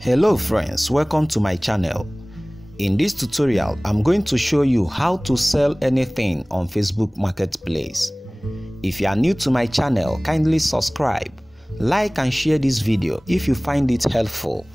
Hello friends, welcome to my channel. In this tutorial, I'm going to show you how to sell anything on Facebook Marketplace. If you are new to my channel, kindly subscribe, like and share this video if you find it helpful.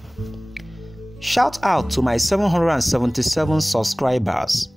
Shout out to my 777 subscribers.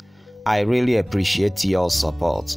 I really appreciate your support.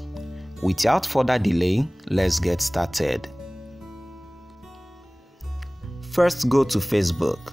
Without further delay, let's get started. First go to Facebook.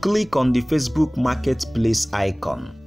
Click on the Facebook Marketplace icon.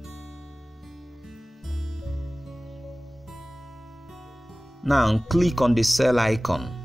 Now click on the sell icon.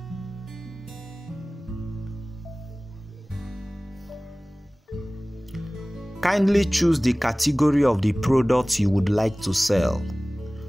Kindly choose the category of the product you would like to sell.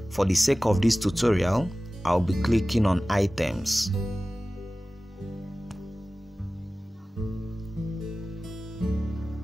For the sake of this tutorial, I'll be clicking on items.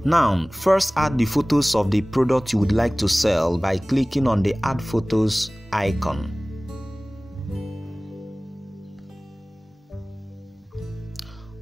Now, first add the photos of the product you would like to sell by clicking on the add photos icon.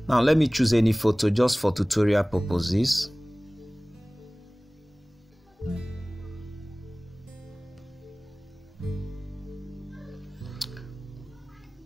Now let me choose any photo just for tutorial purposes.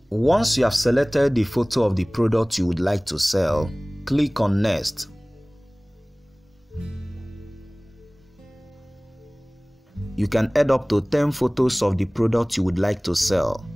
Once you have selected the photo of the product you would like to sell, click on next. You can add up to 10 photos of the product you would like to sell.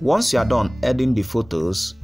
Once you are done adding the photos,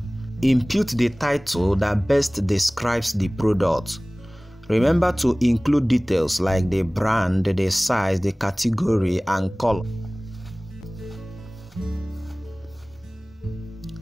impute the title that best describes the product. Remember to include details like the brand, the size, the category, and color.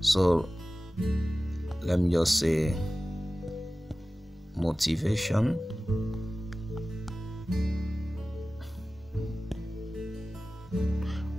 So let me just say motivation.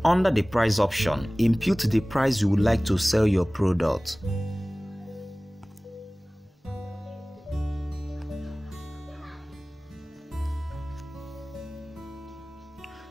Under the price option, impute the price you would like to sell your product.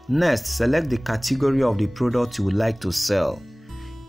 Next, select the category of the product you would like to sell.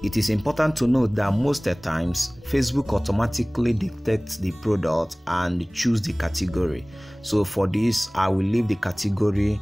It is important to note that most times Facebook automatically detects the product and choose the category. So for this, I will leave the category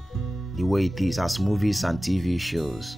the way it is as movies and TV shows.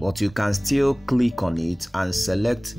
But you can still click on it and select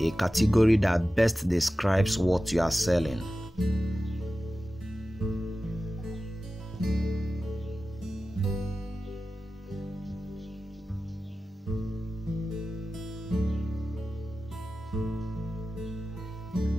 a category that best describes what you are selling.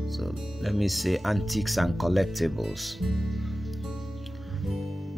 So let me say antiques and collectibles.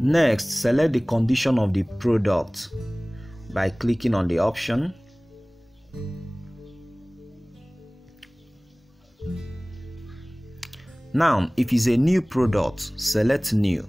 Next, select the condition of the product by clicking on the option. Now, if it's a new product, select new.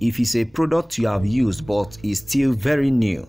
If it's a product you have used but is still very new,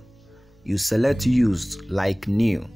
you select used like new.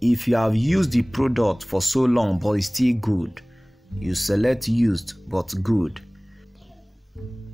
If you have used the product for so long but it's still good, you select used but good.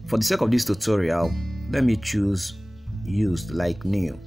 For the sake of this tutorial, let me choose used like new.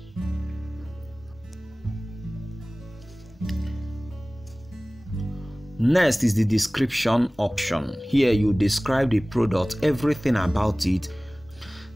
Next is the description option. Here you describe the product, everything about it.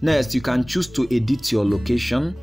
Next, you can choose to edit your location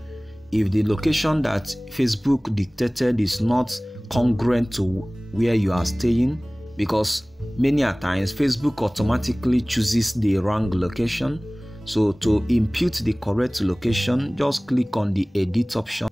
if the location that Facebook dictated is not congruent to where you are staying because many a times Facebook automatically chooses the wrong location. So to impute the correct location, just click on the edit option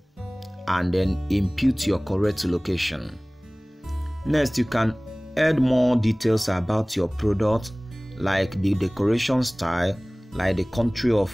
and then impute your correct location. Next, you can add more details about your product like the decoration style, like the country of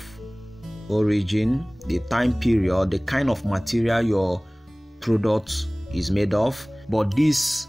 origin, the time period, the kind of material your product is made of. But these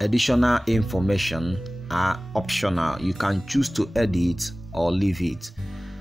additional information are optional. You can choose to edit or leave it.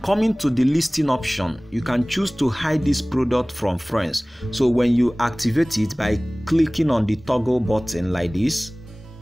Coming to the listing option, you can choose to hide this product from friends. So when you activate it by clicking on the toggle button like this,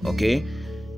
okay,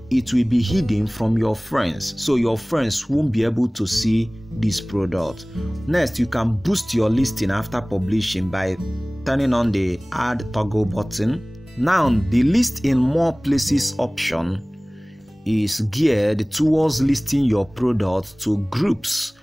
it will be hidden from your friends. So your friends won't be able to see this product. Next, you can boost your listing after publishing by turning on the add toggle button. Now, the list in more places option is geared towards listing your product to groups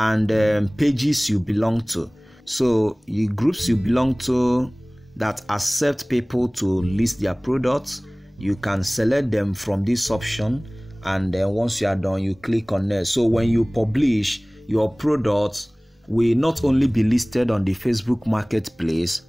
and um, pages you belong to. So, the groups you belong to that accept people to list their products, you can select them from this option. And then once you are done you click on next so when you publish your products will not only be listed on the facebook marketplace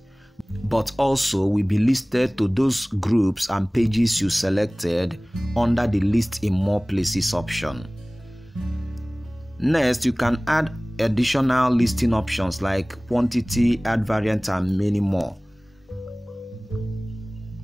but also will be listed to those groups and pages you selected under the list in more places option next you can add additional listing options like quantity ad variant and many more.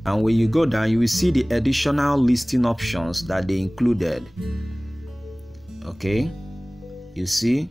And when you go down you will see the additional listing options that they included. Okay? You see?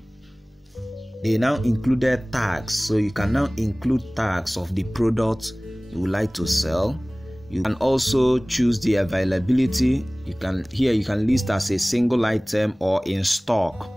They now included tags. So you can now include tags of the product you would like to sell. You can also choose the availability. You can here you can list as a single item or in stock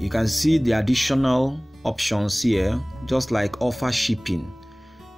you can see the additional options here just like offer shipping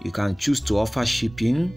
you can choose to offer shipping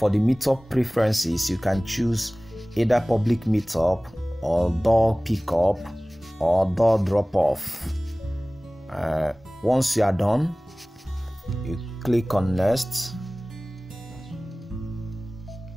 for the meetup preferences, you can choose either public meetup or door pickup or door drop off. Uh, once you are done, you click on next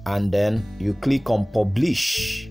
and then you click on publish.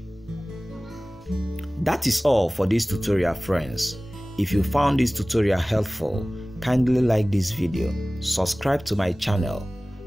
That is all for this tutorial friends. If you found this tutorial helpful, kindly like this video, subscribe to my channel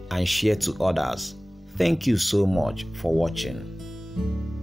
and share to others. Thank you so much for watching.